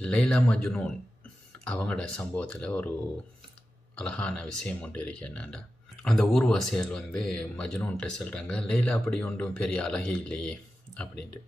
லைலா மஜ்னூன் அவங்களோட சம்பவத்தில் ஒரு அழகான விஷயம் ஒன்று இருக்கு என்னண்டா அந்த ஊர்வாசிகள் வந்து மஜ்னூன்ட்ட சொல்கிறாங்க லைலா அப்படி ஒன்றும் பெரிய அழகி இல்லையே அப்படின்ட்டு.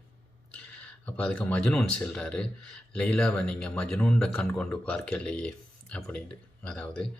அப்போ அதுக்கு மஜ்னூன் சொல்கிறாரு லைலாவை நீங்கள் மஜ்னூன்ட கண் கொண்டு பார்க்கலையே அப்படின்ட்டு. அதாவது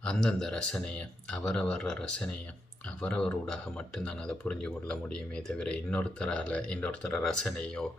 அந்தந்த ரசனையை அவரவர ரசனையை அவரவரூடாக மட்டும்தான் அதை புரிஞ்சு கொள்ள முடியுமே தவிர இன்னொருத்தரால் இன்னொருத்தர ரசனையோ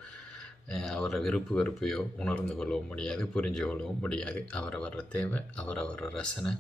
அவரை விருப்பு வெறுப்பையோ உணர்ந்து கொள்ளவும் முடியாது புரிஞ்சு கொள்ளவும் முடியாது. அவரவர தேவை அவரவர ரசனை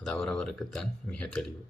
அது அவரவருக்குத்தான் மிக தெளிவு.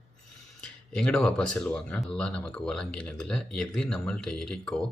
எங்கட பாப்பா சொல்லுவாங்க எல்லாம் நமக்கு வழங்கினதில் எது நம்மள்கிட்ட இருக்கோ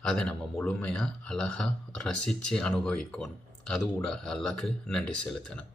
அதை நம்ம முழுமையாக அழகாக ரசித்து அனுபவிக்கணும். அது ஊடாக அல்லாக்கு நன்றி செலுத்தணும்.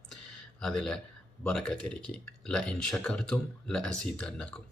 அதில் பறக்க தெருக்கி ல இன் ஷக்கர்த்தும் ல அசீதன்னக்கும்.